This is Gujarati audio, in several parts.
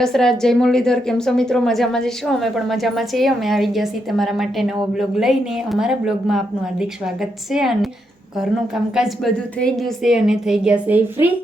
દસરાત જય મુરલીધર, કેમ છો મિત્રો? મજામાં જઈશું અમે પણ મજામાં છીએ. અમે આવી ગયા છીએ તમારા માટે નવો બ્લોગ લઈને. અમારા બ્લોગમાં આપનું હાર્દિક સ્વાગત છે અને ઘરનું કામકાજ બધું થઈ ગયું છે અને થઈ ગયા છે ફ્રી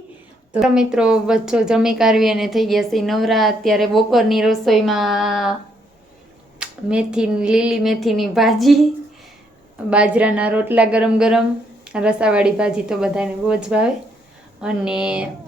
તો મિત્રો બચ્ચો જમી કાઢવી અને થઈ ગયા છે નવરા. અત્યારે બપોરની રસોઈમાં મેથી લીલી મેથીની ભાજી, બાજરાના રોટલા ગરમ ગરમ રસાવાળી ભાજી તો બધાને બહુ જ ભાવે. અને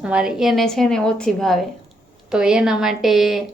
અમારે એને છે ને ઓછી ભાવે. તો એના માટે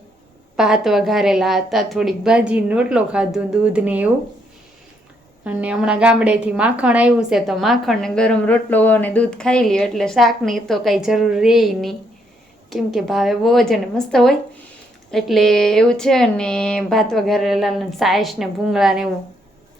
ભાત વઘારેલા હતા, થોડીક ભાજી, રોટલો ખાધું, દૂધ ને એવું. અને હમણાં ગામડેથી માખણ આવ્યું છે, તો માખણ ને ગરમ રોટલો અને દૂધ ખાઈ લ્યો, એટલે શાકની તો કાંઈ જરૂર રહે નહીં. કેમ કે ભાવે બહુ જ અને મસ્ત હોય. એટલે એવું છે ને, ભાત વઘારેલા સાયસ ને ભૂંગળા ને એવું.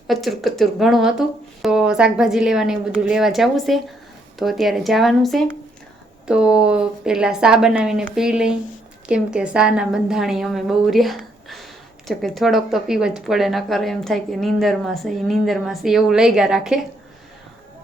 કચુર કચુર ઘણું હતું. તો શાકભાજી લેવાને એવું બધું લેવા જવું છે. તો અત્યારે જવાનું છે. તો પહેલાં સા બનાવીને પી લઈ. કેમ કે સાના બંધાણી અમે બહુ રહ્યા. જોકે થોડોક તો પીવો જ પડે ન કરે એમ થાય કે નીંદરમાં સહી એ નીંદરમાં સહી એવું લઈ ગયા રાખે.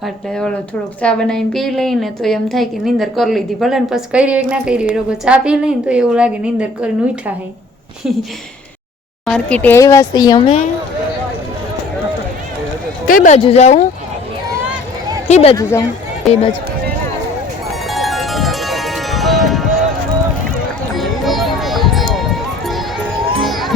એટલે ઓલો થોડોક ચા બનાવીને પી લઈને તો એમ થાય કે નીંદર કરી લીધી. ભલે ને પછી કરી ના કરી હોય લોકો ચા પી લઈને તો એવું લાગે નીંદર કરીને ઉઠા હે. માર્કેટે આવ્યા છીએ અમે. કઈ બાજુ જાઉં? કઈ બાજુ જાઉં? કઈ બાજુ?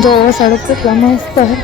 જો સડક કેટલા મસ્ત હે.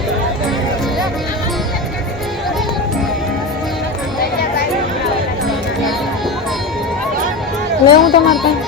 લેવું તમારે પાસે.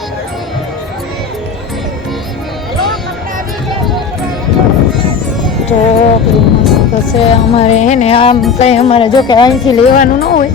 તો કેટલું મસ્ત છે. અમારે હે ને આમ કંઈ અમારે જો કે અહીંથી લેવાનું ન હોય,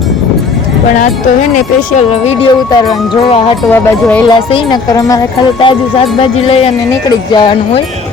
પણ આજ તો હે ને સ્પેશિયલ વીડિયો ઉતારવાનું જોવા હાટવા બાજુ આવેલા છે. નકર અમારે ખાલી તાજું શાકભાજી લઈ અને નીકળી જ જવાનું હોય.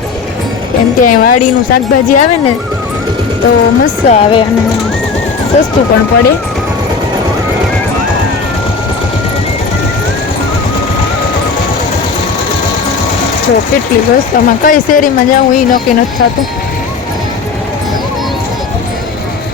કેમ કે વાડીનું શાકભાજી આવે ને, તો મસ્ત આવે અને સસ્તું પણ પડે. જો કેટલી વસ્તુમાં કઈ શેરીમાં જાઉં એ નક્કી નથી થતું.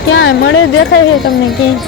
ક્યાં મળે, દેખાય છે તમને ક્યાંય?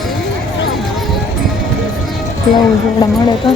જોડે મળે તો?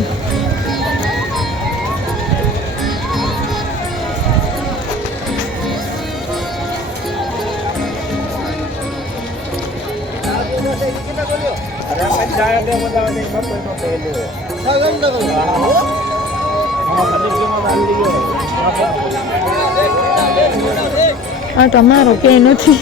આ તમારો કે નથી.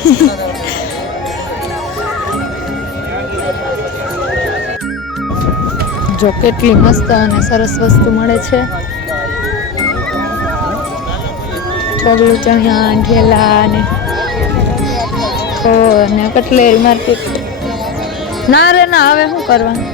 જો કેટલી મસ્ત અને સરસ વસ્તુ મળે છે. ચોગલું ચણિયા, ઢેલા અને કટલેરી માર્કેટ. ના રે, ના, હવે શું કરવાનું?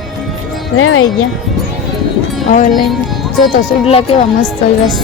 રેવાઈ ગયા. હવે લઈને જો તો સુડલા કેવા મસ્ત હોય બસ.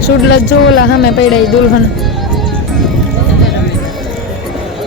સુડલા જો ઓલા સામે પડ્યા દુલ્હન.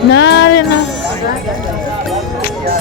ના રે, ના.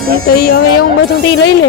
એ તો ઈ હવે એવું બધું તે લઈ લે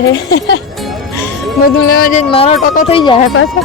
બધું લેવા જઈને મારો ટકો થઈ જાય પાછો.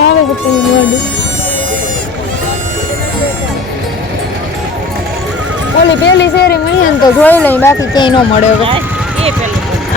આવે છે ઓલી પેલી શેરી મળી ને તો જોઈ લઈ બાકી ક્યાંય ન મળે હવે.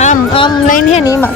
આમ આમ લઈને હે ને એમાં.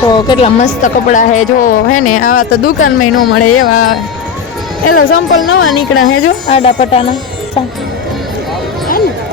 તો કેટલા મસ્ત કપડાં હે જો હે ને આવા તો દુકાનમાં ન મળે એવા. એલો સંપલ નવા નીકળ્યા હે જો આડા પટાના.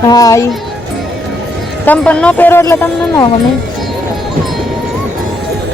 હા ઈ. સંપલ ન પહેરો એટલે તમને ન ગમે.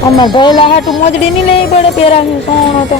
અમારે ભયેલા હાટું મોજડી નહીં નહીં પડે પહેરાવી કોણ તો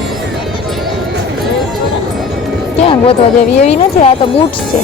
ક્યાં ગોતવા જેવી એવી નથી? આ તો બૂટ્સ છે.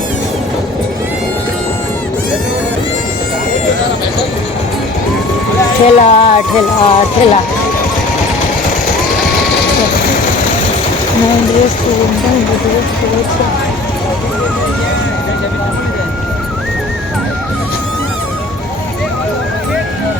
ઠેલા ઠેલા ઠેલા.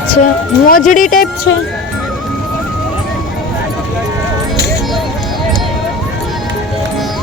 છે. મોજડી ટાઈપ છે.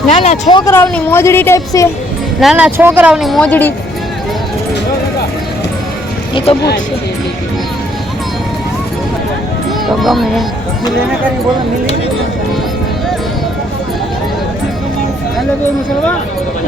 નાના છોકરાઓની મોજડી ટાઈપ છે. નાના છોકરાઓની મોજડી. એ તો બૂટ છે. તો ગમે એમ.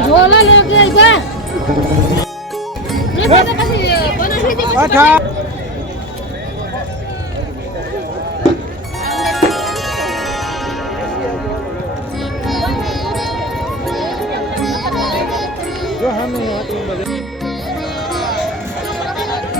ઝોલા લે કે જા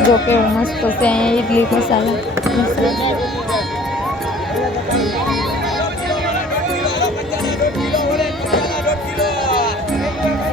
જો કેવું મસ્ત છે અહીંયા ઇડલી મસાલા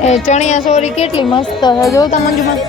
એ ચણિયા સોરી કેટલી મસ્ત છે જોતા મંજુમાં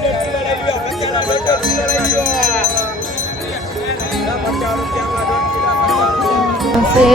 છે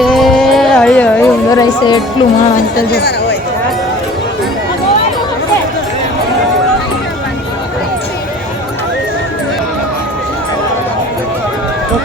હળીએ ઉંદર છે એટલું માણસ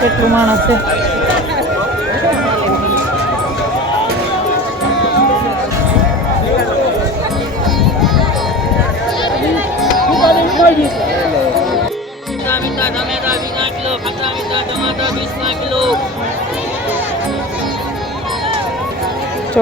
કેટલું માણસ છે?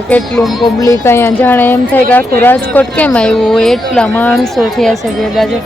કેટલું પબ્લિક અહીંયા જાણે એમ થાય કે આખું રાજકોટ કેમ આવ્યું એટલા માણસો થયા છે ભેગા છે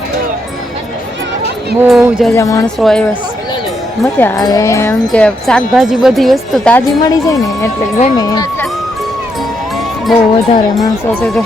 બહુ જાજા માણસો આવ્યા છે. મજા આવે એમ કે શાકભાજી બધી વસ્તુ તાજી મળી જાય ને એટલે ગમે. બહુ વધારે માણસો છે તો.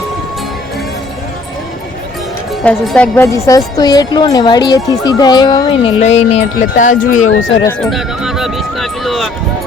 પાછું શાકભાજી સસ્તું એટલું ને વાડીએથી સીધા એવા હોય ને લઈને એટલે તાજું એવું સરસ. હોય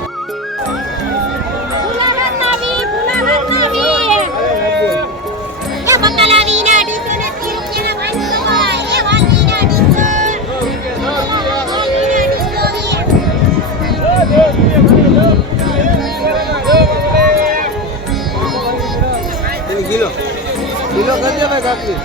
ચાલો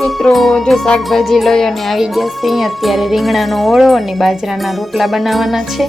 મિત્રો, જો શાકભાજી લઈ અને આવી ગયા છે અત્યારે રીંગણાનો ઓળો અને બાજરાના રોટલા બનાવવાના છે.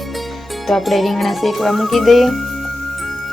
તો આપણે રીંગણા શેકવા મૂકી દઈએ.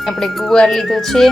આપણે ગુવાર લીધો છે,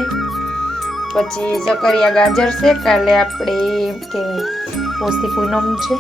પછી ચકરિયા ગાજર છે, કાલે આપણે કે પોસ્તી પૂનમ છે.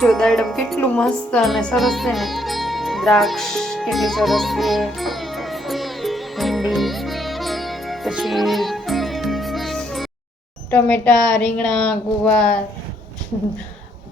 જો દાડમ કેટલું મસ્ત અને સરસ છે ને. દ્રાક્ષ કેટલી સરસ છે. ભીંડી, પછી ટમેટા, રીંગણા, ગુવાર,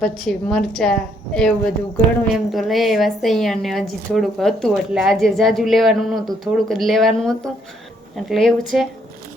પછી મરચા, એવું બધું ઘણું એમ તો લઈ આવ્યા છે અહીંયા ને હજી થોડુંક હતું એટલે આજે જાજુ લેવાનું નહોતું, થોડુંક જ લેવાનું હતું. એટલે એવું છે.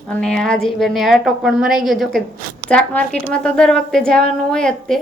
અને આજે બેને આટો પણ મરાઈ ગયો, જો કે શાક માર્કેટમાં તો દર વખતે જવાનું હોય જ તે.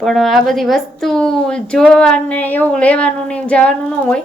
પણ આ બધી વસ્તુ જોવા ને એવું લેવાનું ને જવાનું ન હોય.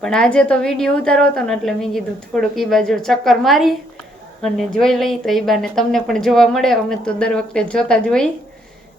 પણ આજે તો વીડિયો ઉતારો હતો ને એટલે મેં કીધું થોડુંક એ બાજુ ચક્કર મારી અને જોઈ લઈ તો એ બાને તમને પણ જોવા મળે. અમે તો દર વખતે જોતા જ હોઈએ.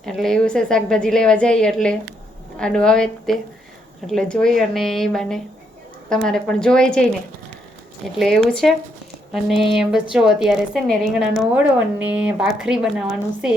એટલે એવું છે, શાકભાજી લેવા જઈએ એટલે આડું આવે જ તે. એટલે જોઈ અને એ બાને તમારે પણ જોવાઈ જઈને એટલે એવું છે. અને બસ જો અત્યારે છે ને રીંગણાનો ઓળો અને ભાખરી બનાવવાનું છે.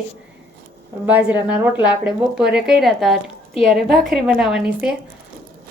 બાજરાના રોટલા આપણે બપોરે કર્યા હતા ત્યારે ભાખરી બનાવવાની છે.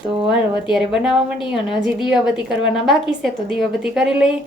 તો હાલો, અત્યારે બનાવવા માંડી અને હજી દીવાબત્તી કરવાના બાકી છે, તો દીવાબત્તી કરી લઈ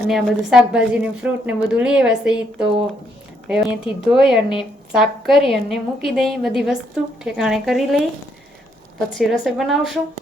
અને આ બધું શાકભાજીને ફ્રૂટ ને બધું લઈ આવ્યા છે તો અહીંયાથી ધોઈ અને સાફ કરી અને મૂકી દઈ બધી વસ્તુ, ઠેકાણે કરી લઈ પછી રસોઈ બનાવશું.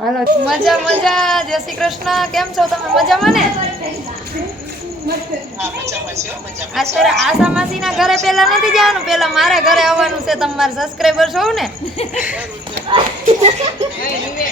હાલો, મજા મજા. જય શ્રી કૃષ્ણ. કેમ છો તમે? મજામાં ને? આશા માસીના ઘરે પેલા નથી જવાનું. પેલા મારે ઘરે આવવાનું છે. તમારા સબસ્ક્રાઈબર છો ને.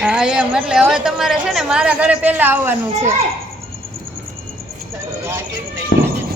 હા, એમ. એટલે હવે તમારે છે ને મારા ઘરે પેલા આવવાનું છે.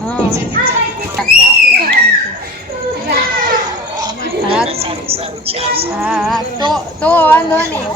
હા. હા. હા તો તો વાંધો નહીં.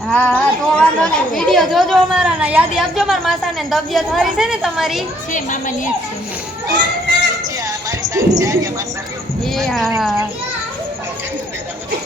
હા હા તો વાંધો નહીં. વીડિયો જોજો અમારા ના યાદી આપજો મારા માસાને તબિયત સારી છે ને તમારી? છે મામાની એ હા હા.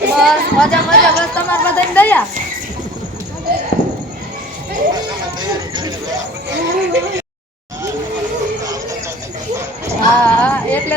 બસ મજા મજા. બસ તમારે બધાને દયા.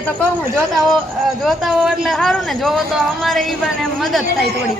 એટલે તો કહું જોતા હો જોતા હો એટલે સારું ને જોવો તો અમારે ઈ બને મદદ થાય થોડી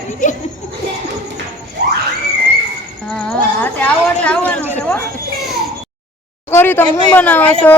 હા હા તે આવો એટલે આવવાનું છે હો. કરી તમે શું બનાવો છો?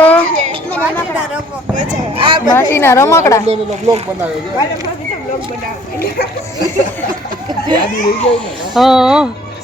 માટીના રમકડા. બ્લોગ બનાવે છે હા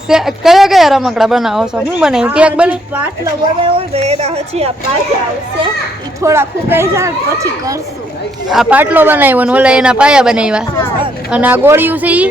કયા કયા રમકડા બનાવો છો? શું બનાવ્યું કેક બને પાટલો બનાવ્યો ને એના પછી આ પાછા આવશે. ઈ થોડા ફૂકાઈ જાય પછી કરશું. આ પાટલો બનાવ્યો ને ઓલા એના પાયા બનાવ્યા. અને આ ગોળીયું છે ઈ?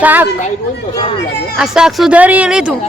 શાક. આ શાક સુધારી લીધું?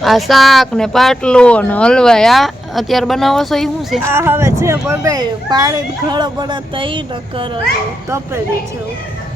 આ શાક ને પાટલો ને હલવાઈ. આ અત્યારે બનાવો છો એ શું છે? આ હવે છે બને પાણી ઘડો બનાવતા એ ન કરો તપેલી છે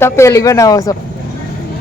તપેલી બનાવો છો.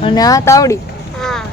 અને આ તાવડી? હા.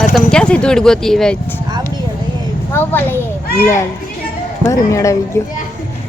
આ તમે ક્યાંથી ધૂળ ગોતી વેચ? આવડી લઈ બાપા લઈ આવી. લાલ. ભારે મેળાવી ગયો.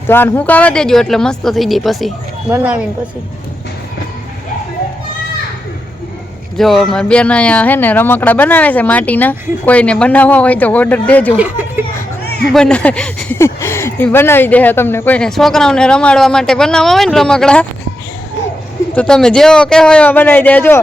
તો આને હું કાવા દેજો એટલે મસ્ત થઈ જાય પછી. બનાવીને પછી. જો મારા બેન અહીંયા હે ને રમકડા બનાવે છે માટીના કોઈને બનાવવા હોય તો ઓર્ડર દેજો. બના એ બનાવી દે તમને કોઈને. છોકરાઓને રમાડવા માટે બનાવવા હોય ને રમકડા તો તમે જેવો કહેવો એવા બનાવી દેજો.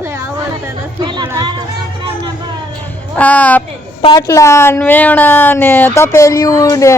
આ પાટલા ને વેણા ને તપેલિયું ને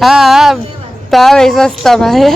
હા હા સસ્તામાં ના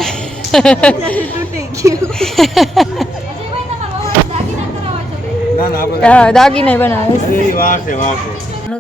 ના આપણે હા. દાગીને બનાવે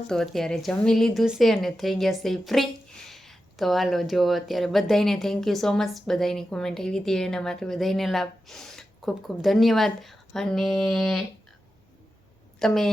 તો અત્યારે જમી લીધું છે અને થઈ ગયા છે ફ્રી તો હાલો જો અત્યારે બધાને થેન્ક યુ સો મચ બધાની કોમેન્ટ આવી હતી એના માટે બધાને લાભ. ખૂબ ખૂબ ધન્યવાદ. અને તમે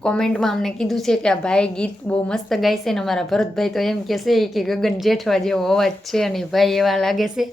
કોમેન્ટમાં અમને કીધું છે કે આ ભાઈ ગીત બહુ મસ્ત ગાય છે ને અમારા ભરતભાઈ તો એમ કહે છે કે ગગન જેઠવા જેવો અવાજ છે અને એ ભાઈ એવા લાગે છે.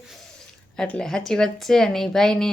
એટલે સાચી વાત છે અને એ ભાઈને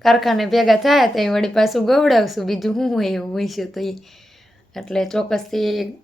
કારખાને ભેગા થાય તો એ વળી પાછું ગવડાવશું. બીજું શું હોય એવું હોય છે તો એ એટલે ચોક્કસથી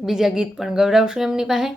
બીજા ગીત પણ ગવડાવશું એમની પાસે.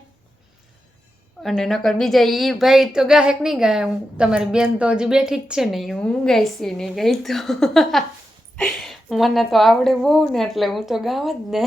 અને નકર બીજા એ ભાઈ તો ગાયક નહીં ગાય. હું, તમારી બેન તો હજી બેઠી જ છે ને હું ગાઈશ નહીં ગઈ તો. મને તો આવડે બહુ ને, એટલે હું તો ગાવ જ ને.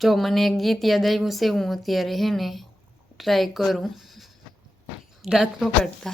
જો મને એક ગીત યાદ આવ્યું છે, હું અત્યારે હે ને ટ્રાય કરું. દાંત પકડતા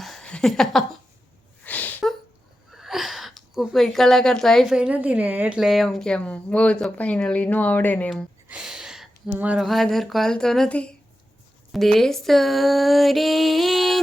હું કોઈ કલાકાર તો આઈફાઈ નથી ને, એટલે એમ કે એમ, બહુ તો ફાઇનલી ન આવડે ને એમ. મારો હરખો હાલતો નથી. દેશ રે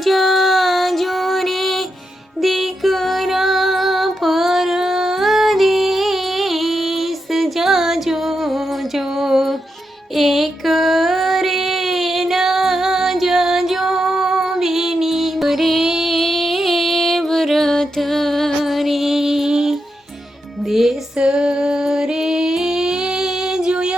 જાજો રે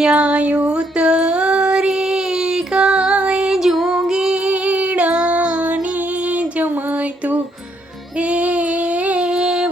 ત્યાં ઉતરી કાય જોગીડાની જમાતું એ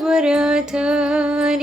વરથરી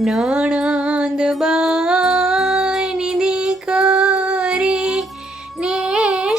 નણંદ બાયની દીકરી ને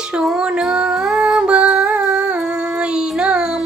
સોનબાઈ નામ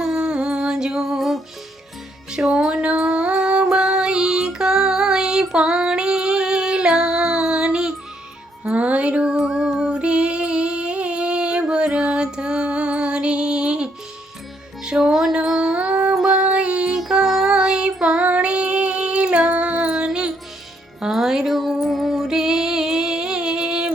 જો સોનબાઈ કાંઈ પાણી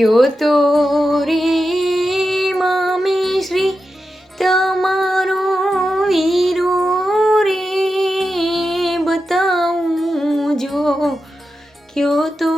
ભરથરી યો તો રે મામી શ્રી તમારો વીરો રે બતાવું જો કયો તો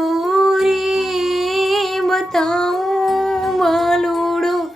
રે બતાવું બાલુડો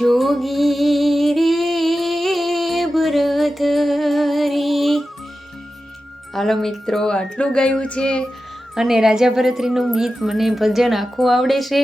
જોગી રે ભરથરી હાલો મિત્રો, આટલું ગયું છે. અને રાજા ભરતરીનું ગીત મને ભજન આખું આવડે છે,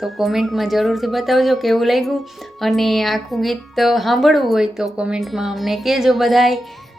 તો કોમેન્ટમાં જરૂરથી બતાવજો કેવું લાગ્યું. અને આખું ગીત સાંભળવું હોય તો કોમેન્ટમાં અમને કહેજો બધાય.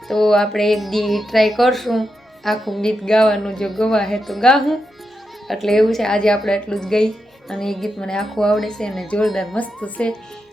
તો આપણે એક દી ટ્રાય કરશું આખું ગીત ગાવાનું, જો ગવા હે તો ગાહું. એટલે એવું છે, આજે આપણે એટલું જ ગઈ અને એ ગીત મને આખું આવડે છે અને જોરદાર મસ્ત છે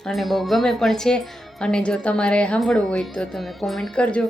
અને બહુ ગમે પણ છે. અને જો તમારે સાંભળવું હોય તો તમે કોમેન્ટ કરજો.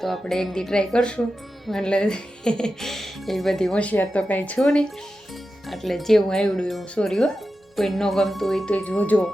તો આપણે એક દી ટ્રાય કરશું. એટલે એ બધી હોશિયાર તો કાંઈ છું નહીં. એટલે જેવું આવડ્યું એવું સોરી હો. કોઈ ન ગમતું હોય તો જોજો.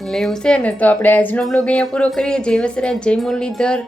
એટલે એવું છે ને, તો આપણે આજનો બ્લોગ અહીંયા પૂરો કરીએ. જય વસરાજ, જય મુરલીધર.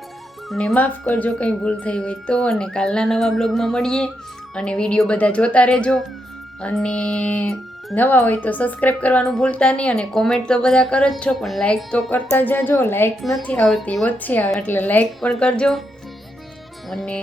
ને માફ કરજો, કંઈ ભૂલ થઈ હોય તો. અને કાલના નવા બ્લોગમાં મળીએ. અને વીડિયો બધા જોતા રહેજો. અને નવા હોય તો સબસ્ક્રાઈબ કરવાનું ભૂલતા નહીં અને કોમેન્ટ તો બધા કરો જ છો, પણ લાઈક તો કરતા જાજો. લાઈક નથી આવતી, ઓછી આવે. એટલે લાઈક પણ કરજો અને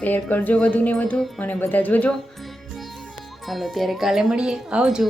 શેર કરજો વધુ ને વધુ અને બધા જોજો. હાલો, ત્યારે કાલે મળીએ. આવજો.